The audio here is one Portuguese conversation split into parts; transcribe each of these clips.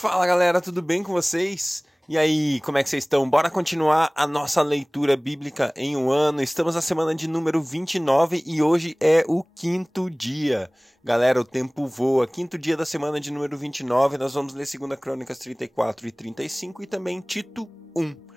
Fala galera, tudo bem com vocês? E aí, como é que vocês estão? Bora continuar a nossa leitura bíblica em um ano. Estamos na semana de número 29 e hoje é o quinto dia. Galera, o tempo voa. Quinto dia da semana de número 29, nós vamos ler 2 Crônicas 34 e 35 e também Tito 1.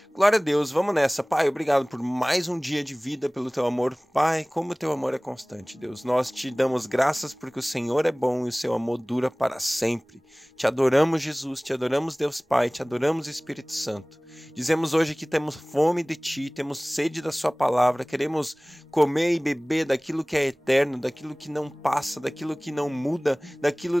Glória a Deus, vamos nessa. Pai, obrigado por mais um dia de vida, pelo teu amor. Pai, como o teu amor é constante, Deus. Nós te damos graças porque o Senhor é bom e o seu amor dura para sempre. Te adoramos, Jesus, te adoramos, Deus Pai, te adoramos, Espírito Santo. Dizemos hoje que temos fome de ti, temos sede da sua palavra, queremos comer e beber daquilo que é eterno, daquilo que não passa, daquilo que não muda, daquilo,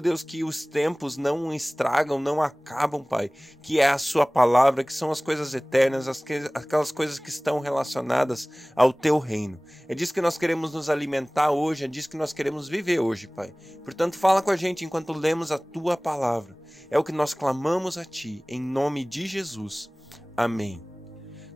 Deus, que os tempos não estragam, não acabam, Pai, que é a sua palavra, que são as coisas eternas, as que, aquelas coisas que estão relacionadas ao teu reino. É disso que nós queremos nos alimentar hoje, é disso que nós queremos viver hoje, Pai. Portanto, fala com a gente enquanto lemos a tua palavra. É o que nós clamamos a ti, em nome de Jesus. Amém.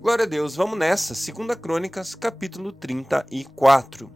Glória a Deus, vamos nessa. 2 Crônicas, capítulo 34.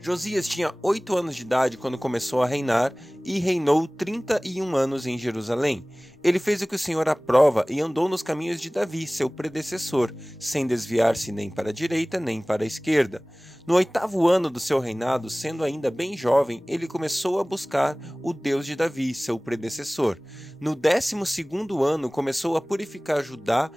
Josias tinha oito anos de idade quando começou a reinar e reinou trinta e um anos em Jerusalém. Ele fez o que o Senhor aprova e andou nos caminhos de Davi, seu predecessor, sem desviar-se nem para a direita nem para a esquerda. No oitavo ano do seu reinado, sendo ainda bem jovem, ele começou a buscar o Deus de Davi, seu predecessor. No décimo segundo ano, começou a purificar Judá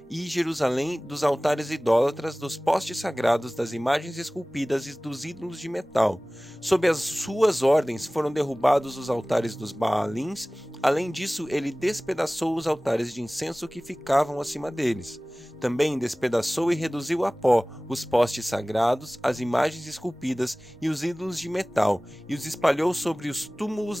e Jerusalém dos altares idólatras, dos postes sagrados, das imagens esculpidas e dos ídolos de metal. Sob as suas ordens foram derrubados os altares dos Baalins. Além disso, ele despedaçou os altares de incenso que ficavam acima deles. Também despedaçou e reduziu a pó os postes sagrados, as imagens esculpidas e os ídolos de metal, e os espalhou sobre os túmulos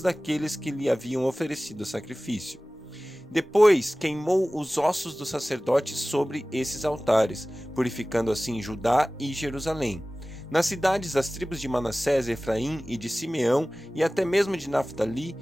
daqueles que lhe haviam oferecido sacrifício. Depois queimou os ossos dos sacerdotes sobre esses altares, purificando assim Judá e Jerusalém. Nas cidades das tribos de Manassés, Efraim e de Simeão, e até mesmo de Naphtali,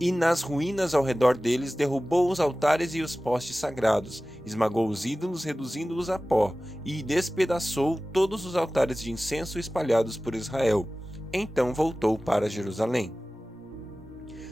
e nas ruínas ao redor deles derrubou os altares e os postes sagrados, esmagou os ídolos, reduzindo-os a pó, e despedaçou todos os altares de incenso espalhados por Israel. Então voltou para Jerusalém.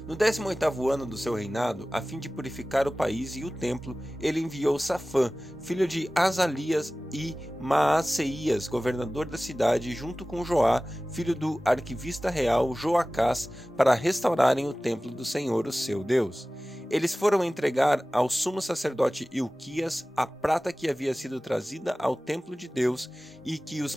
No 18º ano do seu reinado, a fim de purificar o país e o templo, ele enviou Safã, filho de Azalias, e Maaseias, governador da cidade, junto com Joá, filho do arquivista real Joacás, para restaurarem o templo do Senhor, o seu Deus. Eles foram entregar ao sumo sacerdote Ilquias a prata que havia sido trazida ao templo de Deus e que os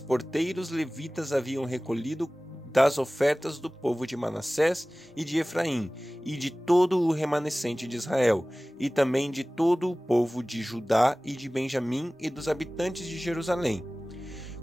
porteiros levitas haviam recolhido das ofertas do povo de Manassés e de Efraim, e de todo o remanescente de Israel, e também de todo o povo de Judá e de Benjamim e dos habitantes de Jerusalém.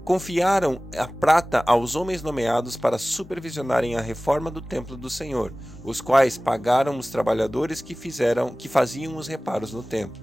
Confiaram a prata aos homens nomeados para supervisionarem a reforma do templo do Senhor, os quais pagaram os trabalhadores que fizeram que faziam os reparos no templo.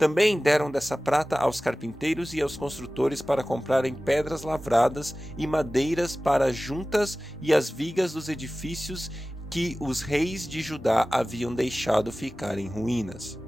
Também deram dessa prata aos carpinteiros e aos construtores para comprarem pedras lavradas e madeiras para juntas e as vigas dos edifícios que os reis de Judá haviam deixado ficar em ruínas.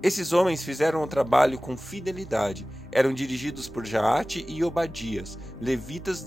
Esses homens fizeram o trabalho com fidelidade. Eram dirigidos por Jaate e Obadias, levitas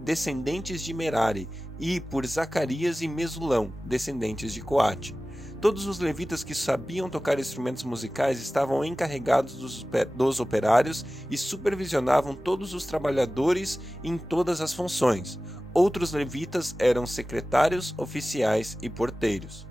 descendentes de Merari, e por Zacarias e Mesulão, descendentes de Coate. Todos os levitas que sabiam tocar instrumentos musicais estavam encarregados dos, dos operários e supervisionavam todos os trabalhadores em todas as funções. Outros levitas eram secretários, oficiais e porteiros.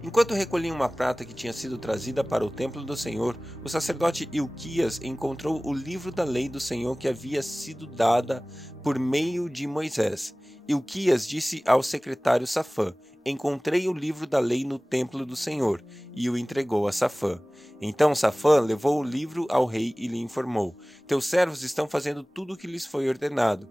Enquanto recolhiam uma prata que tinha sido trazida para o templo do Senhor, o sacerdote Ilquias encontrou o livro da lei do Senhor que havia sido dada por meio de Moisés. Ilquias disse ao secretário Safã: Encontrei o livro da lei no templo do Senhor, e o entregou a Safã. Então Safã levou o livro ao rei e lhe informou: Teus servos estão fazendo tudo o que lhes foi ordenado.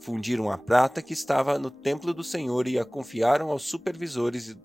Fundiram a prata que estava no templo do Senhor e a confiaram aos supervisores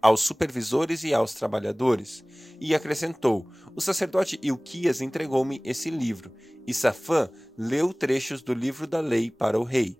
aos supervisores e aos trabalhadores. E acrescentou: O sacerdote Ilquias entregou-me esse livro. E Safã leu trechos do livro da lei para o rei.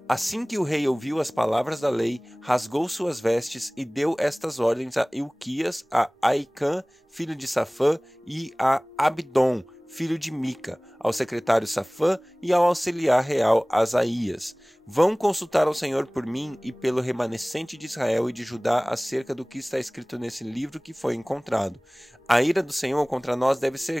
Assim que o rei ouviu as palavras da lei, rasgou suas vestes e deu estas ordens a Ilquias, a Aicã, filho de Safã, e a Abdon, filho de Mica, ao secretário Safã e ao auxiliar real Asaías. Vão consultar ao Senhor por mim e pelo remanescente de Israel e de Judá acerca do que está escrito nesse livro que foi encontrado. A ira do Senhor contra nós deve ser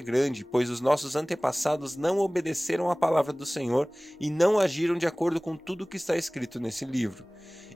grande, pois os nossos antepassados não obedeceram à palavra do Senhor e não agiram de acordo com tudo o que está escrito nesse livro.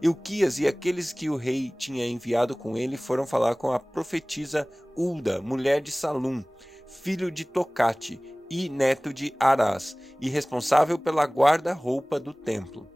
Ilquias e aqueles que o rei tinha enviado com ele foram falar com a profetisa Ulda, mulher de Salum, filho de Tocate e neto de Arás, e responsável pela guarda-roupa do templo.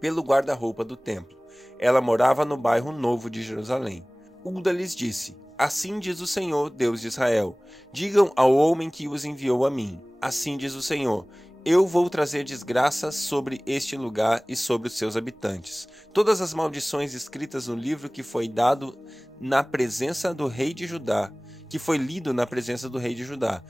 Pelo guarda-roupa do templo. Ela morava no bairro Novo de Jerusalém. Ulda lhes disse: Assim diz o Senhor, Deus de Israel: Digam ao homem que os enviou a mim: Assim diz o Senhor: eu vou trazer desgraça sobre este lugar e sobre os seus habitantes. Todas as maldições escritas no livro que foi dado na presença do rei de Judá, que foi lido na presença do rei de Judá,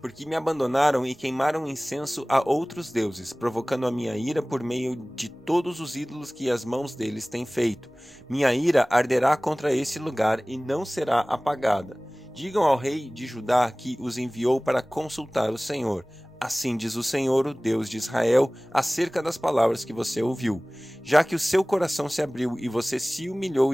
porque me abandonaram e queimaram incenso a outros deuses, provocando a minha ira por meio de todos os ídolos que as mãos deles têm feito. Minha ira arderá contra esse lugar e não será apagada. Digam ao rei de Judá que os enviou para consultar o Senhor. Assim diz o Senhor, o Deus de Israel, acerca das palavras que você ouviu. Já que o seu coração se abriu e você se humilhou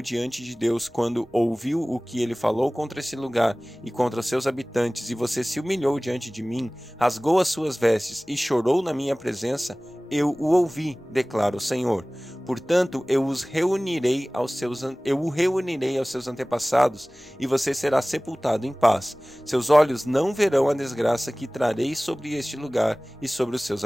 diante de Deus quando ouviu o que ele falou contra esse lugar e contra seus habitantes, e você se humilhou diante de mim, rasgou as suas vestes e chorou na minha presença, eu o ouvi, declara o Senhor. Portanto, eu os reunirei aos seus eu o reunirei aos seus antepassados, e você será sepultado em paz. Seus olhos não verão a desgraça que trarei sobre este lugar e sobre os seus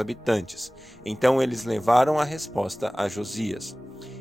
habitantes. Então eles levaram a resposta a Josias.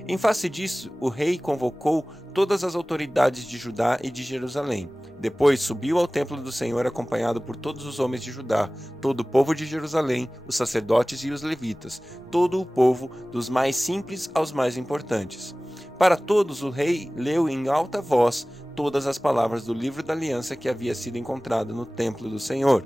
Em face disso, o rei convocou todas as autoridades de Judá e de Jerusalém depois subiu ao templo do Senhor acompanhado por todos os homens de Judá, todo o povo de Jerusalém, os sacerdotes e os levitas, todo o povo, dos mais simples aos mais importantes. Para todos o rei leu em alta voz todas as palavras do livro da aliança que havia sido encontrado no templo do Senhor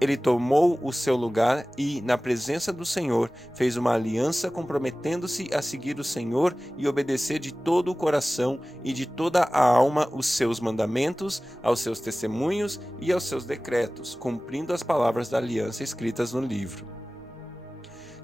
ele tomou o seu lugar e, na presença do Senhor, fez uma aliança comprometendo-se a seguir o Senhor e obedecer de todo o coração e de toda a alma os seus mandamentos, aos seus testemunhos e aos seus decretos, cumprindo as palavras da aliança escritas no livro.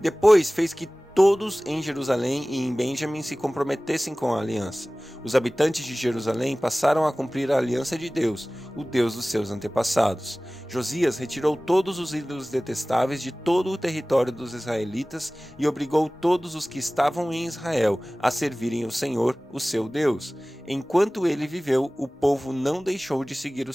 Depois fez que todos em Jerusalém e em Benjamim se comprometessem com a aliança. Os habitantes de Jerusalém passaram a cumprir a aliança de Deus, o Deus dos seus antepassados. Josias retirou todos os ídolos detestáveis de todo o território dos israelitas e obrigou todos os que estavam em Israel a servirem o Senhor, o seu Deus. Enquanto ele viveu, o povo não deixou de seguir o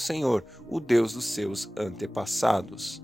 Senhor, o Deus dos seus antepassados.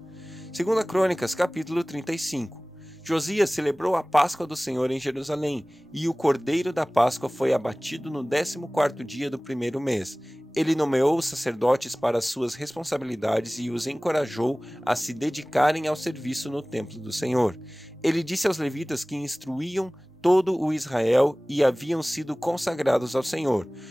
Segunda Crônicas, capítulo 35. Josias celebrou a Páscoa do Senhor em Jerusalém, e o cordeiro da Páscoa foi abatido no décimo quarto dia do primeiro mês. Ele nomeou os sacerdotes para suas responsabilidades e os encorajou a se dedicarem ao serviço no templo do Senhor. Ele disse aos levitas que instruíam todo o Israel e haviam sido consagrados ao Senhor.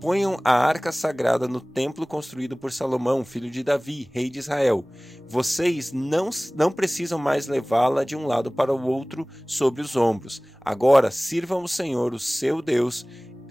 Ponham a arca sagrada no templo construído por Salomão, filho de Davi, rei de Israel. Vocês não, não precisam mais levá-la de um lado para o outro sobre os ombros. Agora sirvam o Senhor, o seu Deus,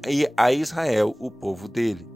e a Israel, o povo dele.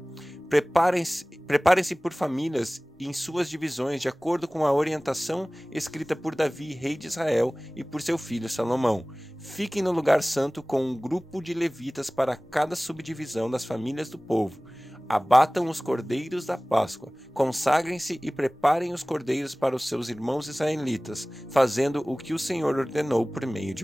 Preparem-se preparem por famílias em suas divisões, de acordo com a orientação escrita por Davi, rei de Israel, e por seu filho Salomão. Fiquem no lugar santo com um grupo de levitas para cada subdivisão das famílias do povo. Abatam os cordeiros da Páscoa, consagrem-se e preparem os cordeiros para os seus irmãos israelitas, fazendo o que o Senhor ordenou por meio de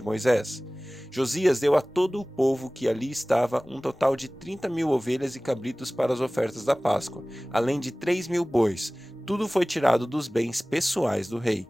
Moisés. Josias deu a todo o povo que ali estava um total de 30 mil ovelhas e cabritos para as ofertas da Páscoa, além de 3 mil bois. Tudo foi tirado dos bens pessoais do rei.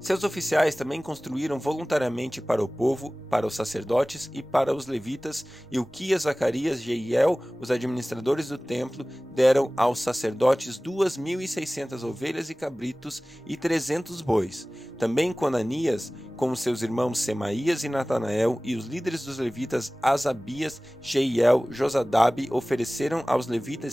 Seus oficiais também construíram voluntariamente para o povo, para os sacerdotes e para os levitas, e Uquias, Zacarias, Jeiel, os administradores do templo, deram aos sacerdotes duas mil e seiscentas ovelhas e cabritos e trezentos bois. Também Conanias, com seus irmãos Semaías e Natanael, e os líderes dos levitas Asabias, Jeiel, Josadabe, ofereceram aos levitas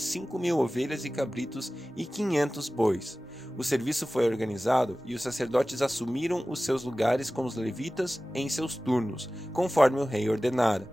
cinco mil ovelhas e cabritos e quinhentos bois. O serviço foi organizado e os sacerdotes assumiram os seus lugares com os levitas em seus turnos, conforme o rei ordenara.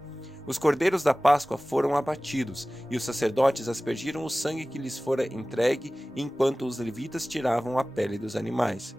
Os cordeiros da Páscoa foram abatidos, e os sacerdotes aspergiram o sangue que lhes fora entregue, enquanto os levitas tiravam a pele dos animais.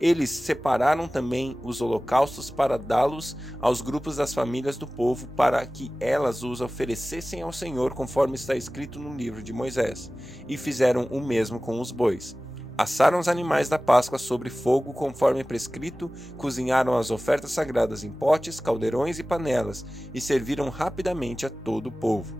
Eles separaram também os holocaustos para dá-los aos grupos das famílias do povo, para que elas os oferecessem ao Senhor, conforme está escrito no livro de Moisés. E fizeram o mesmo com os bois. Assaram os animais da Páscoa sobre fogo, conforme prescrito, cozinharam as ofertas sagradas em potes, caldeirões e panelas, e serviram rapidamente a todo o povo.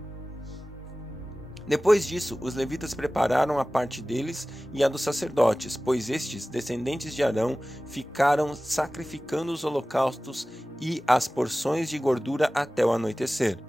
Depois disso, os levitas prepararam a parte deles e a dos sacerdotes, pois estes, descendentes de Arão, ficaram sacrificando os holocaustos e as porções de gordura até o anoitecer.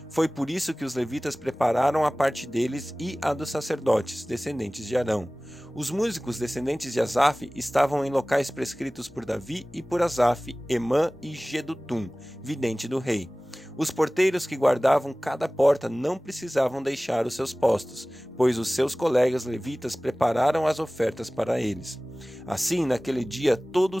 Foi por isso que os levitas prepararam a parte deles e a dos sacerdotes, descendentes de Arão. Os músicos descendentes de Asaf estavam em locais prescritos por Davi e por Asaf, Emã e Gedutum, vidente do rei. Os porteiros que guardavam cada porta não precisavam deixar os seus postos, pois os seus colegas levitas prepararam as ofertas para eles. Assim, naquele dia, todo o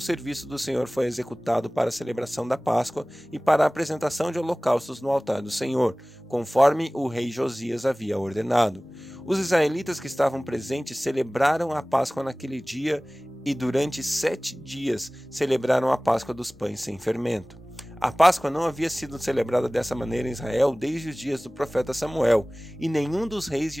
serviço do Senhor foi executado para a celebração da Páscoa e para a apresentação de holocaustos no altar do Senhor, conforme o rei Josias havia ordenado. Os israelitas que estavam presentes celebraram a Páscoa naquele dia e durante sete dias celebraram a Páscoa dos pães sem fermento. A Páscoa não havia sido celebrada dessa maneira em Israel desde os dias do profeta Samuel, e nenhum dos reis de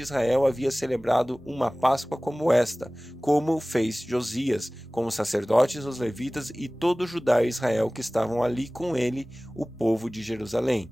Israel havia celebrado uma Páscoa como esta, como fez Josias, com os sacerdotes, os levitas e todo o Judá e Israel que estavam ali com ele, o povo de Jerusalém.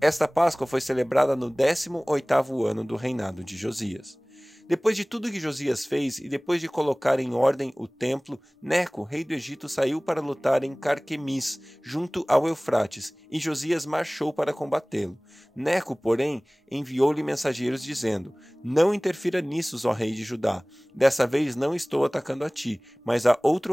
Esta Páscoa foi celebrada no 18º ano do reinado de Josias. Depois de tudo que Josias fez e depois de colocar em ordem o templo, Neco, rei do Egito, saiu para lutar em Carquemis, junto ao Eufrates, e Josias marchou para combatê-lo. Neco, porém, enviou-lhe mensageiros dizendo: Não interfira nisso, ó rei de Judá. Dessa vez não estou atacando a ti, mas a outro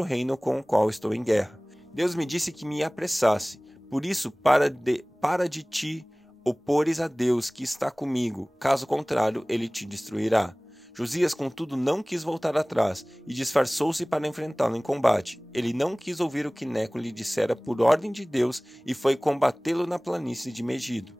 reino com o qual estou em guerra. Deus me disse que me apressasse. Por isso, para de, para de ti opores a Deus que está comigo, caso contrário, ele te destruirá. Josias, contudo, não quis voltar atrás e disfarçou-se para enfrentá-lo em combate. Ele não quis ouvir o que Neco lhe dissera por ordem de Deus e foi combatê-lo na planície de Megido.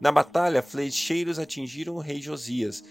Na batalha, flecheiros atingiram o rei Josias,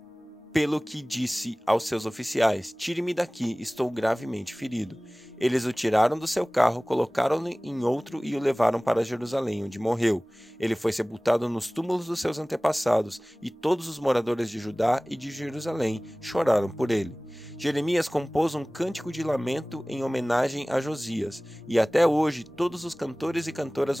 pelo que disse aos seus oficiais: Tire-me daqui, estou gravemente ferido. Eles o tiraram do seu carro, colocaram-no em outro e o levaram para Jerusalém, onde morreu. Ele foi sepultado nos túmulos dos seus antepassados, e todos os moradores de Judá e de Jerusalém choraram por ele. Jeremias compôs um cântico de lamento em homenagem a Josias, e até hoje todos os cantores e cantoras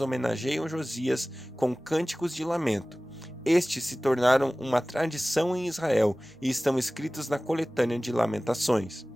homenageiam Josias com cânticos de lamento. Estes se tornaram uma tradição em Israel e estão escritos na coletânea de Lamentações.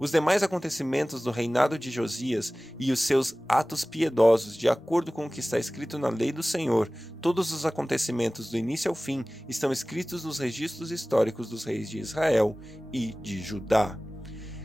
Os demais acontecimentos do reinado de Josias e os seus atos piedosos, de acordo com o que está escrito na lei do Senhor, todos os acontecimentos do início ao fim estão escritos nos registros históricos dos reis de Israel e de Judá.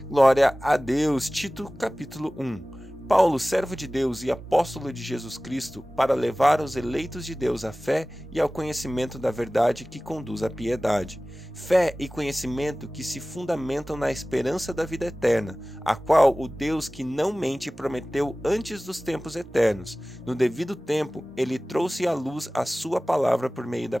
Glória a Deus. Tito capítulo 1. Paulo, servo de Deus e apóstolo de Jesus Cristo, para levar os eleitos de Deus à fé e ao conhecimento da verdade que conduz à piedade. Fé e conhecimento que se fundamentam na esperança da vida eterna, a qual o Deus que não mente prometeu antes dos tempos eternos. No devido tempo, ele trouxe à luz a sua palavra por meio da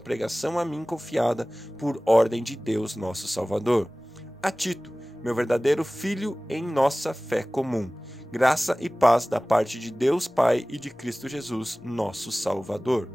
pregação a mim confiada por ordem de Deus, nosso Salvador. A Tito, meu verdadeiro filho em nossa fé comum Graça e paz da parte de Deus Pai e de Cristo Jesus, nosso Salvador.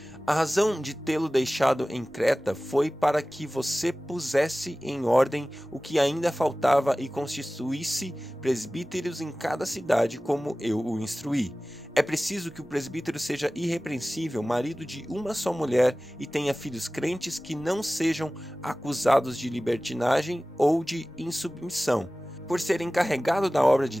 A razão de tê-lo deixado em Creta foi para que você pusesse em ordem o que ainda faltava e constituísse presbíteros em cada cidade, como eu o instruí. É preciso que o presbítero seja irrepreensível, marido de uma só mulher e tenha filhos crentes que não sejam acusados de libertinagem ou de insubmissão por ser encarregado da obra de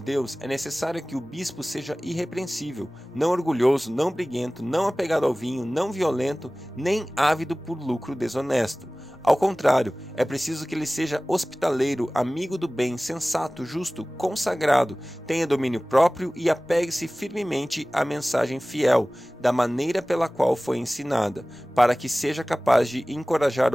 Deus, é necessário que o bispo seja irrepreensível, não orgulhoso, não briguento, não apegado ao vinho, não violento, nem ávido por lucro desonesto. Ao contrário, é preciso que ele seja hospitaleiro, amigo do bem, sensato, justo, consagrado, tenha domínio próprio e apegue-se firmemente à mensagem fiel, da maneira pela qual foi ensinada, para que seja capaz de encorajar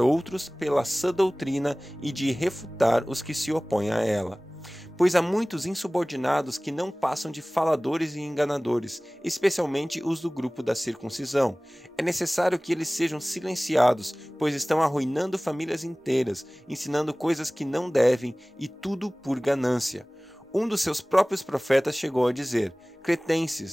outros pela sã doutrina e de refutar os que se opõem a ela. Pois há muitos insubordinados que não passam de faladores e enganadores, especialmente os do grupo da circuncisão. É necessário que eles sejam silenciados, pois estão arruinando famílias inteiras, ensinando coisas que não devem e tudo por ganância. Um dos seus próprios profetas chegou a dizer: Cretenses,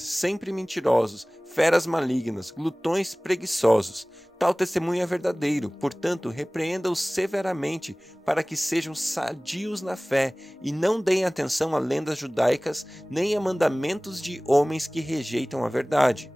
sempre mentirosos, feras malignas, glutões preguiçosos. Tal testemunho é verdadeiro, portanto, repreenda-os severamente, para que sejam sadios na fé e não deem atenção a lendas judaicas nem a mandamentos de homens que rejeitam a verdade.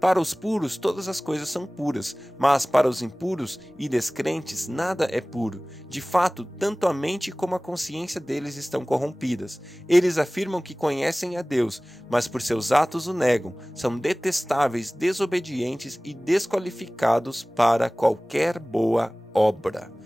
Para os puros, todas as coisas são puras, mas para os impuros e descrentes, nada é puro. De fato, tanto a mente como a consciência deles estão corrompidas. Eles afirmam que conhecem a Deus, mas por seus atos o negam. São detestáveis, desobedientes e desqualificados para qualquer boa obra.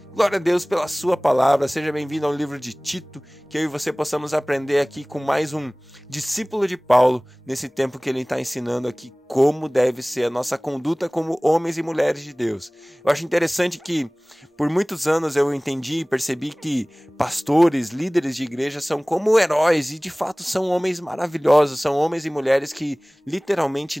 Glória a Deus pela sua palavra. Seja bem-vindo ao livro de Tito, que eu e você possamos aprender aqui com mais um discípulo de Paulo, nesse tempo que ele está ensinando aqui como deve ser a nossa conduta como homens e mulheres de Deus. Eu acho interessante que por muitos anos eu entendi e percebi que pastores, líderes de igreja são como heróis e de fato são homens maravilhosos, são homens e mulheres que literalmente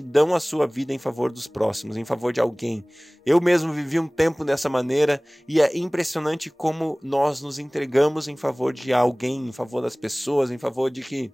dão a sua vida em favor dos próximos, em favor de alguém. Eu mesmo vivi um tempo dessa maneira e é impressionante como nós nos entregamos em favor de alguém, em favor das pessoas, em favor de que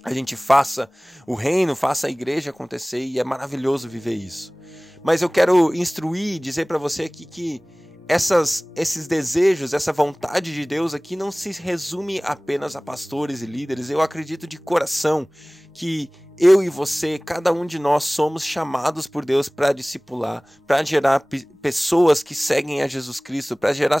a gente faça o reino, faça a igreja acontecer e é maravilhoso viver isso. Mas eu quero instruir, dizer para você aqui que essas, esses desejos, essa vontade de Deus aqui não se resume apenas a pastores e líderes. Eu acredito de coração que eu e você, cada um de nós somos chamados por Deus para discipular, para gerar pessoas que seguem a Jesus Cristo, para gerar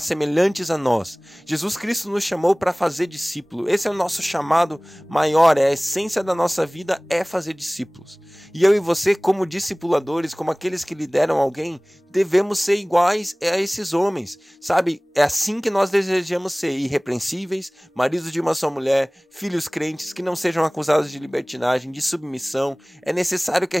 semelhantes a nós. Jesus Cristo nos chamou para fazer discípulo. Esse é o nosso chamado maior, é a essência da nossa vida é fazer discípulos. E eu e você, como discipuladores, como aqueles que lideram alguém, devemos ser iguais a esses homens. Sabe? É assim que nós desejamos ser irrepreensíveis, maridos de uma só mulher, filhos crentes que não sejam acusados de libertinagem, de submissão submissão. É necessário que a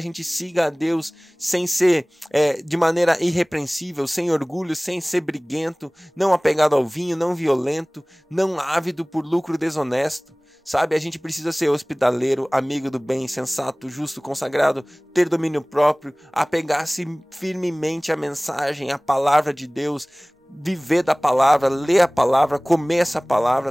gente siga a Deus sem ser é, de maneira irrepreensível, sem orgulho, sem ser briguento, não apegado ao vinho, não violento, não ávido por lucro desonesto. Sabe, a gente precisa ser hospitaleiro, amigo do bem, sensato, justo, consagrado, ter domínio próprio, apegar-se firmemente à mensagem, à palavra de Deus, viver da palavra, ler a palavra, comer essa palavra,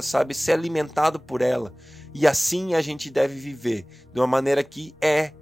sabe, ser alimentado por ela. E assim a gente deve viver, de uma maneira que é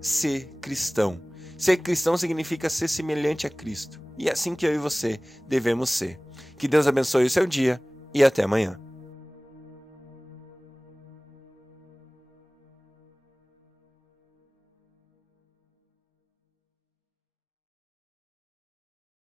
ser cristão. Ser cristão significa ser semelhante a Cristo. E é assim que eu e você devemos ser. Que Deus abençoe o seu dia e até amanhã.